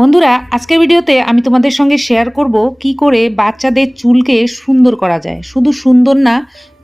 বন্ধুরা, আজকের ভিডিওতে আমি তোমাদের সঙ্গে শেয়ার করব কি করে বাচ্চাদের চুলকে সুন্দর করা যায়। শুধু সুন্দর না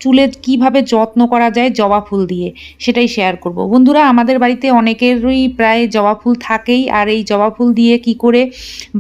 চুলের কীভাবে যত্ন করা যায় জবা ফুল দিয়ে, সেটাই শেয়ার করব। বন্ধুরা, আমাদের বাড়িতে অনেকেরই প্রায় জবা ফুল থাকেই, আর এই জবা ফুল দিয়ে কি করে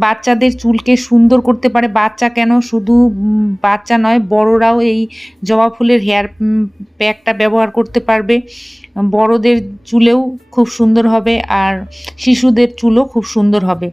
বাচ্চাদের চুলকে সুন্দর করতে পারে, বাচ্চা কেন শুধু বাচ্চা নয়, বড়রাও এই জবা ফুলের হেয়ার প্যাকটা ব্যবহার করতে পারবে। বড়দের চুলেও খুব সুন্দর হবে, আর শিশুদের চুলও খুব সুন্দর হবে।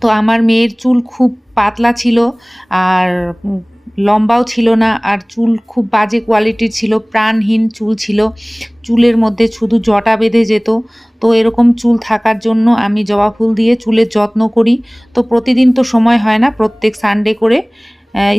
তো আমার মেয়ের চুল খুব পাতলা ছিল, আর লম্বাও ছিল না, আর চুল খুব বাজে কোয়ালিটির ছিল, প্রাণহীন চুল ছিল। চুলের মধ্যে শুধু জটা বেঁধে যেত। তো এরকম চুল থাকার জন্য আমি জবা ফুল দিয়ে চুলের যত্ন করি। তো প্রতিদিন তো সময় হয় না, প্রত্যেক সানডে করে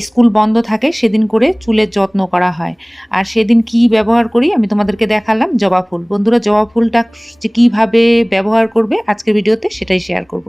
স্কুল বন্ধ থাকে, সেদিন করে চুলের যত্ন করা হয়। আর সেদিন কি ব্যবহার করি, আমি তোমাদেরকে দেখালাম, জবা ফুল। বন্ধুরা, জবা ফুলটা যে কীভাবে ব্যবহার করবে, আজকের ভিডিওতে সেটাই শেয়ার করব।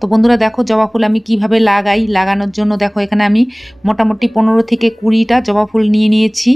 তো বন্ধুরা, দেখো জবা ফুল আমি কীভাবে লাগাই, লাগানোর জন্য দেখো এখানে আমি মোটামুটি পনেরো থেকে কুড়িটা জবা ফুল নিয়ে নিয়েছি।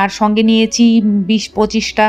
আর সঙ্গে নিয়েছি বিশ পঁচিশটা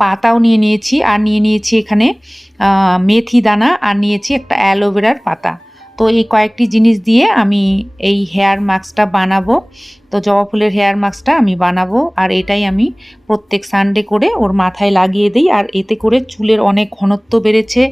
পাতাও নিয়ে নিয়েছি। আর নিয়ে নিয়েছি এখানে মেথি দানা। আর নিয়েছি একটা অ্যালোভেরার পাতা। তো এই কয়েকটি জিনিস দিয়ে আমি এই হেয়ার মাস্কটা বানাবো। তো জবা ফুলের হেয়ার মাস্কটা আমি বানাবো আর এটাই আমি প্রত্যেক সানডে করে ওর মাথায় লাগিয়ে দিই আর এতে করে চুলের অনেক ঘনত্ব বেড়েছে।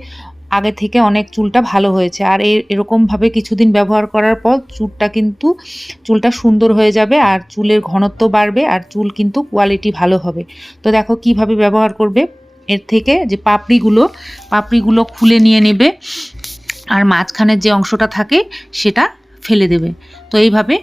আগে থেকে অনেক চুলটা ভালো হয়েছে আর এরকমভাবে কিছুদিন ব্যবহার করার পর চুলটা কিন্তু, চুলটা সুন্দর হয়ে যাবে আর চুলের ঘনত্ব বাড়বে আর চুল কিন্তু কোয়ালিটি ভালো হবে। তো দেখো কীভাবে ব্যবহার করবে। এর থেকে যে পাপড়িগুলো পাপড়িগুলো খুলে নিয়ে নেবে। আর মাঝখানের যে অংশটা থাকে সেটা ফেলে দেবে। তো এইভাবে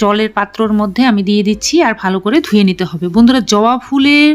জলের পাত্রর মধ্যে আমি দিয়ে দিচ্ছি আর ভালো করে ধুয়ে নিতে হবে। বন্ধুরা, জবা ফুলের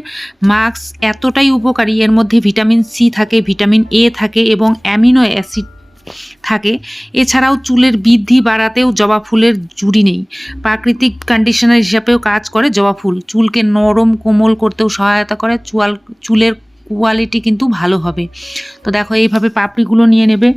মাস্ক এতটাই উপকারী। এর মধ্যে ভিটামিন সি থাকে, ভিটামিন এ থাকে এবং অ্যামিনো অ্যাসিড থাকে। এছাড়াও চুলের বৃদ্ধি বাড়াতেও জবা ফুলের জুড়ি নেই। প্রাকৃতিক কন্ডিশনার হিসাবেও কাজ করে জবা ফুল। চুলকে নরম কোমল করতেও সহায়তা করে। চুয়াল চুলের কোয়ালিটি কিন্তু ভালো হবে। তো দেখো, এইভাবে পাপড়িগুলো নিয়ে নেবে।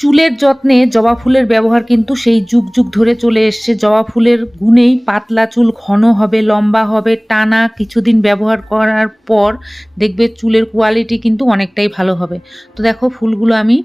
চুলের যত্নে জবা ফুলের ব্যবহার কিন্তু সেই যুগ যুগ ধরে চলে এসছে। জবা ফুলের গুণেই পাতলা চুল ঘন হবে, লম্বা হবে, টানা কিছুদিন ব্যবহার করার পর দেখবে চুলের কোয়ালিটি কিন্তু অনেকটাই ভালো হবে। তো দেখো ফুলগুলো আমি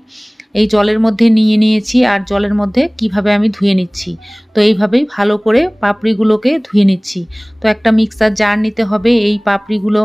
এই জলের মধ্যে নিয়ে নিয়েছি আর জলের মধ্যে কীভাবে আমি ধুয়ে নিচ্ছি। তো এইভাবেই ভালো করে পাপড়িগুলোকে ধুয়ে নিচ্ছি। তো একটা মিক্সার জার নিতে হবে এই পাপড়িগুলো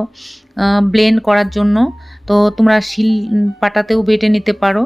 ব্লেন্ড করার জন্য। তো তোমরা শিল পাটাতেও বেটে নিতে পারো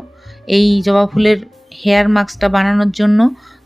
এই জবা ফুলের হেয়ার মাস্কটা বানানোর জন্য।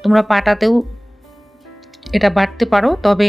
তোমরা পাটাতেও এটা বাটতে পারো, তবে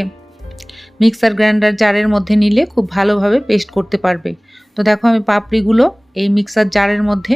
মিক্সার গ্রাইন্ডার জারের মধ্যে নিলে খুব ভালোভাবে পেস্ট করতে পারবে। তো দেখো আমি পাপড়িগুলো এই মিক্সার জারের মধ্যে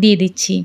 দিয়ে দিচ্ছি।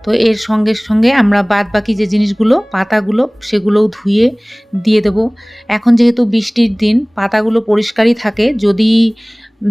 তো এর সঙ্গে সঙ্গে আমরা বাদ বাকি যে জিনিসগুলো, পাতাগুলো, সেগুলোও ধুয়ে দিয়ে দেব। এখন যেহেতু বৃষ্টির দিন, পাতাগুলো পরিষ্কারই থাকে, যদি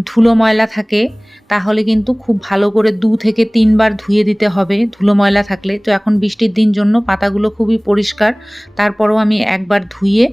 ধুলো ময়লা থাকে, তাহলে কিন্তু খুব ভালো করে দু থেকে তিনবার ধুয়ে দিতে হবে ধুলো ময়লা থাকলে। তো এখন বৃষ্টির দিন জন্য পাতাগুলো খুবই পরিষ্কার। তারপরেও আমি একবার ধুয়ে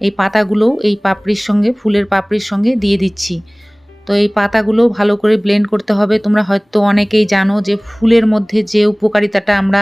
এই পাতাগুলোও এই পাপড়ির সঙ্গে, ফুলের পাপড়ির সঙ্গে দিয়ে দিচ্ছি। তো এই পাতাগুলো ভালো করে ব্লেন্ড করতে হবে। তোমরা হয়তো অনেকেই জানো যে ফুলের মধ্যে যে উপকারিতাটা আমরা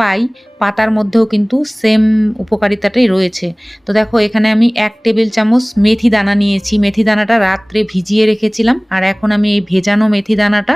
পাই, পাতার মধ্যেও কিন্তু সেম উপকারিতাটাই রয়েছে। তো দেখো, এখানে আমি এক টেবিল চামচ মেথি দানা নিয়েছি। মেথি দানাটা রাত্রে ভিজিয়ে রেখেছিলাম আর এখন আমি এই ভেজানো মেথি দানাটা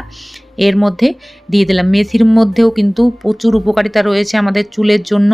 এর মধ্যে দিয়ে দিলাম। মেথির মধ্যেও কিন্তু প্রচুর উপকারিতা রয়েছে আমাদের চুলের জন্য।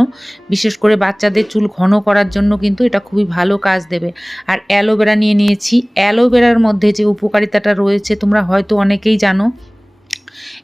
বিশেষ করে বাচ্চাদের চুল ঘন করার জন্য কিন্তু এটা খুবই ভালো কাজ দেবে। আর অ্যালোভেরা নিয়ে নিয়েছি। অ্যালোভেরার মধ্যে যে উপকারিতাটা রয়েছে, তোমরা হয়তো অনেকেই জানো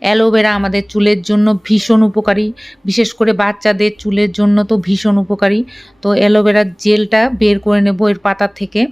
অ্যালোভেরা আমাদের চুলের জন্য ভীষণ উপকারী। বিশেষ করে বাচ্চাদের চুলের জন্য তো ভীষণ উপকারী। তো অ্যালোভেরার জেলটা বের করে নেব এর পাতা থেকে।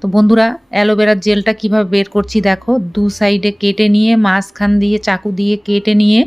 তো বন্ধুরা অ্যালোভেরার জেলটা কীভাবে বের করছি দেখো। দু সাইডে কেটে নিয়ে, মাঝখান দিয়ে, চাকু দিয়ে কেটে নিয়ে,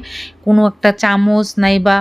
কোনো একটা চামচ নাই বা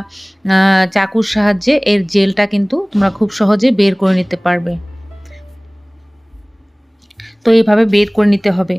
চাকুর সাহায্যে এর জেলটা কিন্তু তোমরা খুব সহজে বের করে নিতে পারবে। তো এইভাবে বের করে নিতে হবে।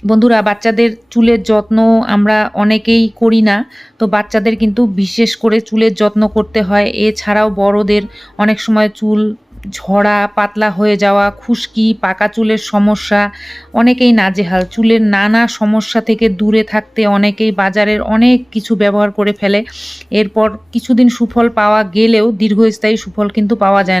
বন্ধুরা, বাচ্চাদের চুলের যত্ন আমরা অনেকেই করি না, তো বাচ্চাদের কিন্তু বিশেষ করে চুলের যত্ন করতে হয়। এছাড়াও বড়দের অনেক সময় চুল ঝরা পাতলা হয়ে যাওয়া, খুশকি, পাকা চুলের সমস্যা, অনেকেই নাজেহাল। চুলের নানা সমস্যা থেকে দূরে থাকতে অনেকেই বাজারের অনেক কিছু ব্যবহার করে ফেলে। এরপর কিছুদিন সুফল পাওয়া গেলেও দীর্ঘস্থায়ী সুফল কিন্তু পাওয়া যায়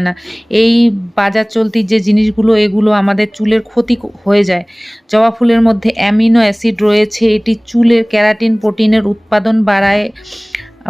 না। এই বাজার চলতি যে জিনিসগুলো, এগুলো আমাদের চুলের ক্ষতি হয়ে যায়। জবা ফুলের মধ্যে অ্যামিনো অ্যাসিড রয়েছে। এটি চুলের ক্যারাটিন, প্রোটিনের উৎপাদন বাড়ায়,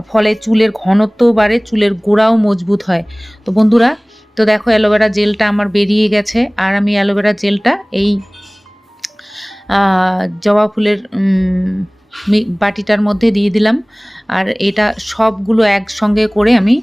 ফলে চুলের ঘনত্ব বাড়ে, চুলের গোড়াও মজবুত হয়। তো বন্ধুরা তো দেখো অ্যালোভেরা জেলটা আমার বেরিয়ে গেছে আর আমি অ্যালোভেরা জেলটা এই জবা ফুলের বাটিটার মধ্যে দিয়ে দিলাম। আর এটা সবগুলো একসঙ্গে করে আমি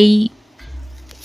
এই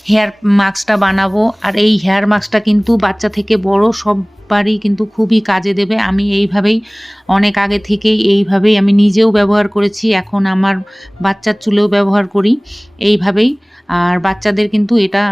হেয়ার মাস্কটা বানাবো। আর এই হেয়ার মাস্কটা কিন্তু বাচ্চা থেকে বড় সববারই কিন্তু খুবই কাজে দেবে। আমি এইভাবেই অনেক আগে থেকেই এইভাবেই আমি নিজেও ব্যবহার করেছি। এখন আমার বাচ্চার চুলেও ব্যবহার করি। এইভাবেই আর বাচ্চাদের কিন্তু এটা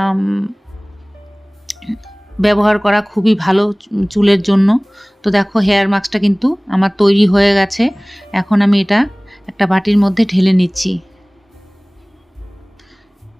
ব্যবহার করা খুবই ভালো চুলের জন্য। তো দেখো হেয়ার মাস্কটা কিন্তু আমার তৈরি হয়ে গেছে। এখন আমি এটা একটা বাটির মধ্যে ঢেলে নিচ্ছি।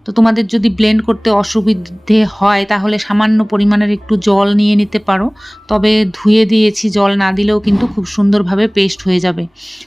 তো তোমাদের যদি ব্লেন্ড করতে অসুবিধে হয়, তাহলে সামান্য পরিমাণের একটু জল নিয়ে নিতে পারো। তবে ধুয়ে দিয়েছি, জল না দিলেও কিন্তু খুব সুন্দরভাবে পেস্ট হয়ে যাবে।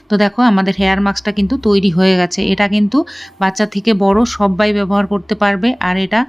তো দেখো, আমাদের হেয়ার মাস্কটা কিন্তু তৈরি হয়ে গেছে। এটা কিন্তু বাচ্চা থেকে বড় সবাই ব্যবহার করতে পারবে। আর এটা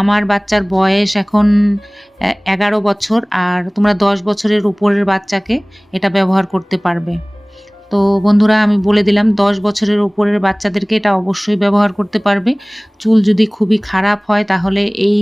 আমার বাচ্চার বয়স এখন এগারো বছর। আর তোমরা দশ বছরের উপরের বাচ্চাকে এটা ব্যবহার করতে পারবে। তো বন্ধুরা, আমি বলে দিলাম, দশ বছরের উপরের বাচ্চাদেরকে এটা অবশ্যই ব্যবহার করতে পারবে। চুল যদি খুবই খারাপ হয়, তাহলে এই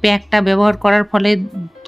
প্যাকটা ব্যবহার করার ফলে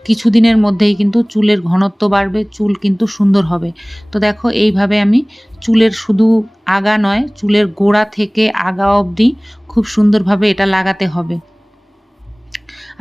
কিছুদিনের মধ্যেই কিন্তু চুলের ঘনত্ব বাড়বে, চুল কিন্তু সুন্দর হবে। তো দেখো, এইভাবে আমি চুলের শুধু আগা নয়, চুলের গোড়া থেকে আগা অবধি খুব সুন্দরভাবে এটা লাগাতে হবে।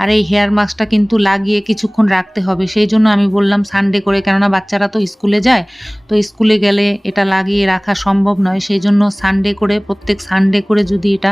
আর এই হেয়ার মাস্কটা কিন্তু লাগিয়ে কিছুক্ষণ রাখতে হবে। সেই জন্য আমি বললাম সানডে করে, কেননা বাচ্চারা তো স্কুলে যায়, তো স্কুলে গেলে এটা লাগিয়ে রাখা সম্ভব নয়। সেই জন্য সানডে করে, প্রত্যেক সানডে করে যদি এটা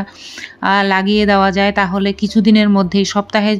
লাগিয়ে দেওয়া যায়, তাহলে কিছুদিনের মধ্যেই, সপ্তাহে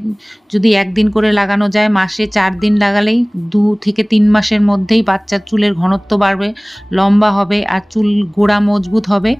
যদি একদিন করে লাগানো যায়, মাসে চার দিন লাগালেই দু থেকে তিন মাসের মধ্যেই বাচ্চার চুলের ঘনত্ব বাড়বে, লম্বা হবে, আর চুল গোড়া মজবুত হবে,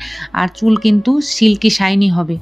আর চুল কিন্তু সিল্কি শাইনি হবে।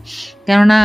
কেননা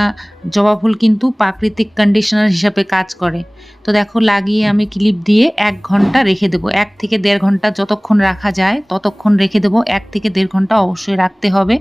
জবা ফুল কিন্তু প্রাকৃতিক কন্ডিশনার হিসাবে কাজ করে। তো দেখো লাগিয়ে আমি ক্লিপ দিয়ে এক ঘণ্টা রেখে দেবো। এক থেকে দেড় ঘণ্টা যতক্ষণ রাখা যায়, ততক্ষণ রেখে দেবো। এক থেকে দেড় ঘণ্টা অবশ্যই রাখতে হবে।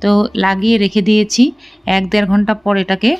তো লাগিয়ে রেখে দিয়েছি। এক দেড় ঘণ্টা পর এটাকে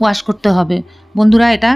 ওয়াশ করতে হবে। বন্ধুরা, এটা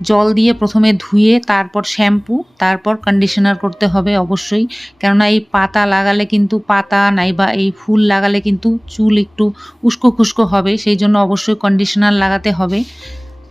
জল দিয়ে প্রথমে ধুয়ে, তারপর শ্যাম্পু, তারপর কন্ডিশনার করতে হবে অবশ্যই। কেননা এই পাতা লাগালে কিন্তু পাতা, নাইবা এই ফুল লাগালে কিন্তু চুল একটু উস্কো খুস্কো হবে, সেই জন্য অবশ্যই কন্ডিশনার লাগাতে হবে।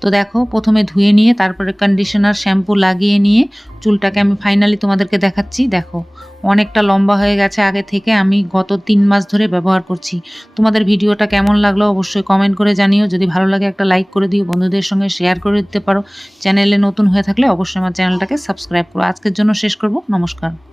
তো দেখো, প্রথমে ধুয়ে নিয়ে, তারপরে কন্ডিশনার শ্যাম্পু লাগিয়ে নিয়ে, চুলটাকে আমি ফাইনালি তোমাদেরকে দেখাচ্ছি। দেখো, অনেকটা লম্বা হয়ে গেছে আগে থেকে, আমি গত তিন মাস ধরে ব্যবহার করছি। তোমাদের ভিডিওটা কেমন লাগল অবশ্যই কমেন্ট করে জানিও। যদি ভালো লাগে একটা লাইক করে দিও, বন্ধুদের সঙ্গে শেয়ার করে দিতে পারো। চ্যানেলে নতুন হয়ে থাকলে অবশ্যই আমার চ্যানেলটাকে সাবস্ক্রাইব করো। আজকের জন্য শেষ করব। নমস্কার।